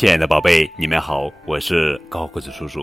亲爱的宝贝，你们好，我是高个子叔叔。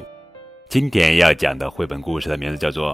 今天要讲的绘本故事的名字叫做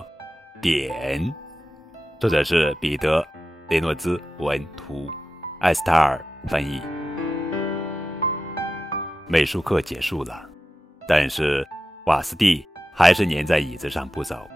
《点》，作者是彼得·雷诺兹文图，艾斯塔尔翻译。美术课结束了，但是瓦斯蒂还是粘在椅子上不走，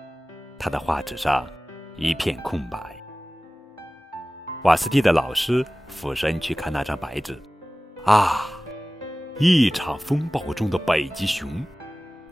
他的画纸上一片空白。瓦斯蒂的老师俯身去看那张白纸，啊，一场风暴中的北极熊，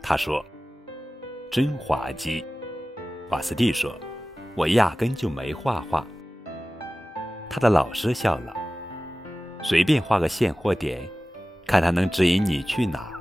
他说：“真滑稽。”瓦斯蒂说：“我压根就没画画。”他的老师笑了：“随便画个线或点，看他能指引你去哪。”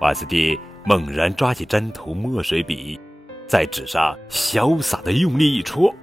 瓦斯蒂猛然抓起针头墨水笔，在纸上潇洒的用力一戳，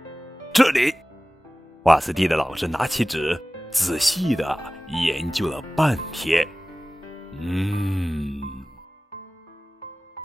这里。瓦斯蒂的老师拿起纸，仔细的研究了半天。嗯，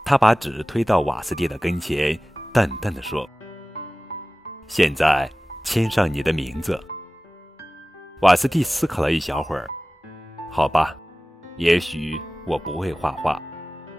他把纸推到瓦斯蒂的跟前，淡淡的说：“现在签上你的名字。”瓦斯蒂思考了一小会儿，好吧，也许我不会画画，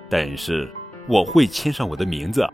但是我会签上我的名字。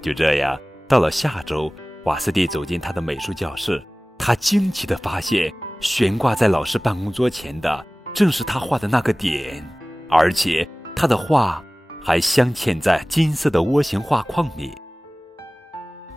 就这样，到了下周。瓦斯蒂走进他的美术教室，他惊奇的发现，悬挂在老师办公桌前的正是他画的那个点，而且他的画还镶嵌在金色的涡形画框里。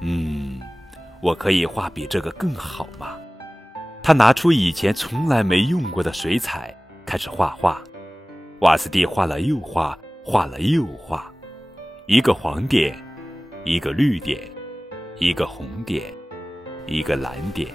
嗯，我可以画比这个更好吗？他拿出以前从来没用过的水彩，开始画画。瓦斯蒂画了又画，画了又画，一个黄点，一个绿点。一个红点，一个蓝点，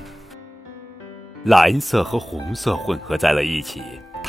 蓝色和红色混合在了一起。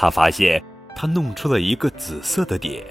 他发现，他弄出了一个紫色的点。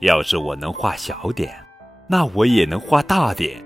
要是我能画小点，那我也能画大点。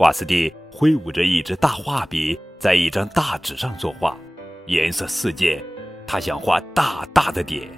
瓦斯蒂挥舞着一支大画笔，在一张大纸上作画，颜色四溅。他想画大大的点。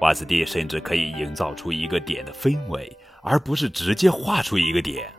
瓦斯蒂甚至可以营造出一个点的氛围。而不是直接画出一个点。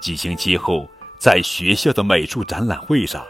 几星期后，在学校的美术展览会上，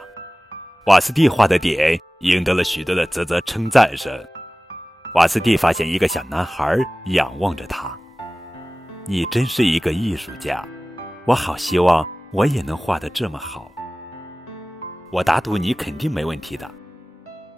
瓦斯蒂画的点赢得了许多的啧啧称赞声。瓦斯蒂发现一个小男孩仰望着他：“你真是一个艺术家，我好希望我也能画得这么好。”我打赌你肯定没问题的。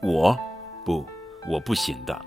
我，不，我不行的，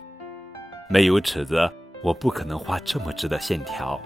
没有尺子。我不可能画这么直的线条。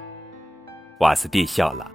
瓦斯蒂笑了，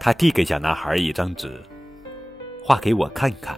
他递给小男孩一张纸，画给我看看。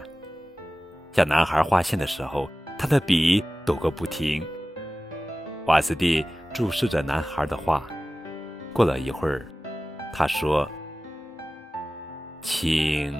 小男孩画线的时候，他的笔抖个不停。瓦斯蒂注视着男孩的画，过了一会儿，他说：“请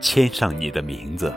签上你的名字。”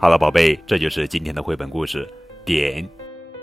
好了，宝贝，这就是今天的绘本故事。点，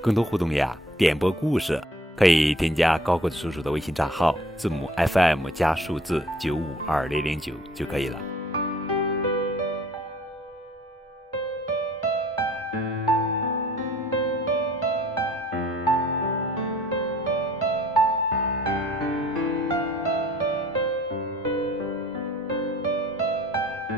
更多互动呀！点播故事可以添加高个子叔叔的微信账号，字母 FM 加数字九五二零零九就可以了。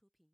出品。